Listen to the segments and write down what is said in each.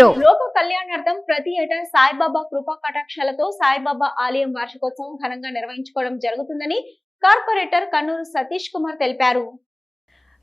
లోక కళ్యాణార్థం ప్రతి ఏటా సాయిబాబా కృపా కటాక్షాలతో సాయిబాబా ఆలయం వార్షికోత్సవం ఘనంగా నిర్వహించుకోవడం జరుగుతుందని కార్పొరేటర్ కన్నూరు సతీష్ కుమార్ తెలిపారు.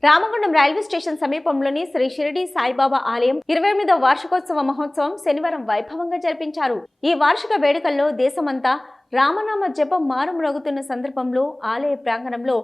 రామగుండం రైల్వే స్టేషన్ సమీపంలోని శ్రీ షిరిడి సాయిబాబా ఆలయం ఇరవై ఎనిమిదవ వార్షికోత్సవ మహోత్సవం శనివారం వైభవంగా జరిపించారు. ఈ వార్షిక వేడుకల్లో దేశమంతా రామనామ జపం మారుమ్రోగుతున్న సందర్భంలో ఆలయ ప్రాంగణంలో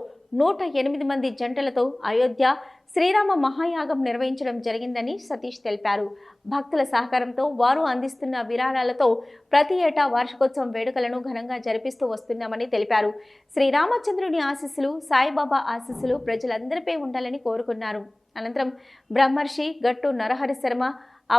నూట ఎనిమిది మంది జంటలతో అయోధ్య శ్రీరామ మహాయాగం నిర్వహించడం జరిగిందని సతీష్ తెలిపారు. భక్తుల సహకారంతో వారు అందిస్తున్న విరాళాలతో ప్రతి ఏటా వార్షికోత్సవం వేడుకలను ఘనంగా జరిపిస్తూ వస్తున్నామని తెలిపారు. శ్రీరామచంద్రుని ఆశీస్సులు సాయిబాబా ఆశీస్సులు ప్రజలందరిపై ఉండాలని కోరుకున్నారు. అనంతరం బ్రహ్మర్షి గట్టు నరహరి శర్మ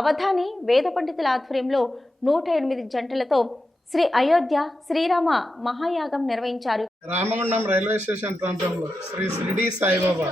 అవధాని వేద పండితుల ఆధ్వర్యంలో నూట ఎనిమిది జంటలతో శ్రీ అయోధ్య శ్రీరామ మహాయాగం నిర్వహించారు. రామగుండం రైల్వే స్టేషన్ ప్రాంతంలో శ్రీ షిరిడి సాయిబాబా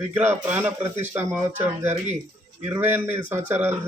విగ్రహ ప్రాణ ప్రతిష్ట మహోత్సవం జరిగి ఇరవై ఎనిమిది సంవత్సరాలు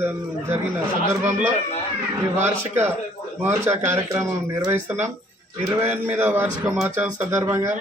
జరిగిన సందర్భంలో ఈ వార్షిక మహోత్సవ కార్యక్రమం నిర్వహిస్తున్నాం. ఇరవై ఎనిమిదవ వార్షిక మహోత్సవం సందర్భంగా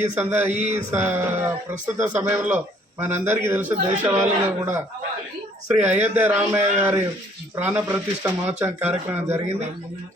ఈ సంద ఈ ప్రస్తుత సమయంలో మనందరికీ తెలుసు దేశవాళీలో కూడా శ్రీ అయోధ్య రామయ్య గారి ప్రాణ ప్రతిష్ట మహోత్సవం కార్యక్రమం జరిగింది.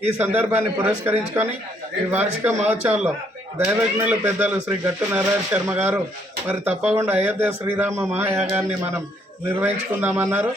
ఈ సందర్భాన్ని పురస్కరించుకొని ఈ వార్షిక మహోత్సవంలో దైవజ్ఞులు పెద్దలు శ్రీ గట్టు నారాయణ శర్మ గారు మరి తప్పకుండా అయోధ్య శ్రీరామ మహాయాగాన్ని మనం నిర్వహించుకుందామన్నారు.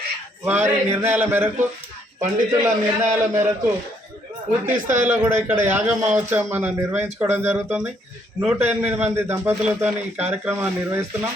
వారి నిర్ణయాల మేరకు పండితుల నిర్ణయాల మేరకు పూర్తి స్థాయిలో కూడా ఇక్కడ యాగ మహోత్సవం మనం నిర్వహించుకోవడం జరుగుతుంది. నూట ఎనిమిది మంది దంపతులతో ఈ కార్యక్రమాన్ని నిర్వహిస్తున్నాం.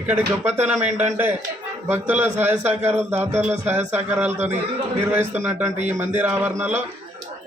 ఇక్కడి గొప్పతనం ఏంటంటే భక్తుల సహాయ సహకారాలు దాతల సహాయ సహకారాలతో నిర్వహిస్తున్నటువంటి ఈ మందిర ఆవరణలో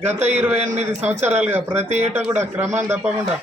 గత ఇరవై ఎనిమిది సంవత్సరాలుగా ప్రతి ఏటా కూడా క్రమం తప్పకుండా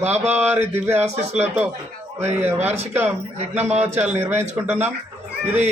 బాబావారి దివ్య ఆశీస్సులతో వార్షిక యజ్ఞ మహోత్సవాలు నిర్వహించుకుంటున్నాం. ఇది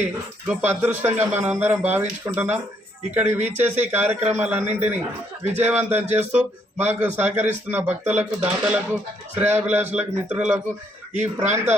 గొప్ప అదృష్టంగా మనందరం భావించుకుంటున్నాం. ఇక్కడికి వీచేసి కార్యక్రమాలన్నింటినీ విజయవంతం చేస్తూ మాకు సహకరిస్తున్న భక్తులకు దాతలకు శ్రేయాభిలాషులకు మిత్రులకు ఈ ప్రాంత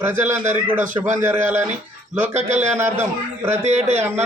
ప్రజలందరికీ కూడా శుభం జరగాలని లోక కళ్యాణార్థం ప్రతి ఏటా అన్న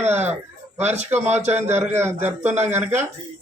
వార్షిక మహోత్సవం జరగ జరుపుతున్నాం కనుక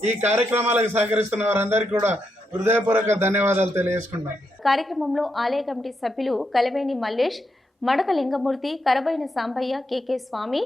ఈ కార్యక్రమాలకు సహకరిస్తున్న వారందరికీ కూడా హృదయపూర్వక ధన్యవాదాలు తెలియజేసుకున్నాం కార్యక్రమంలో ఆలయ కమిటీ సభ్యులు Kalaveni Mallesh Madaka Lingamurthy Karabaina Sambaiah KK Swamy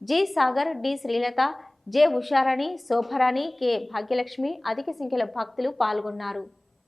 G Sagar D Srilatha J Usharani Shobharani K Bhagyalakshmi అధిక సంఖ్యలో భక్తులు పాల్గొన్నారు.